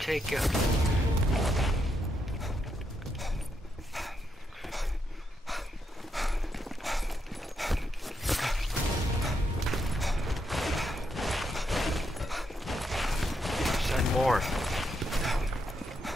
take you. Send more.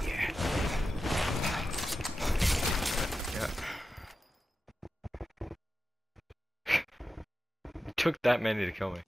Yeah. Yeah. Took that many to kill me.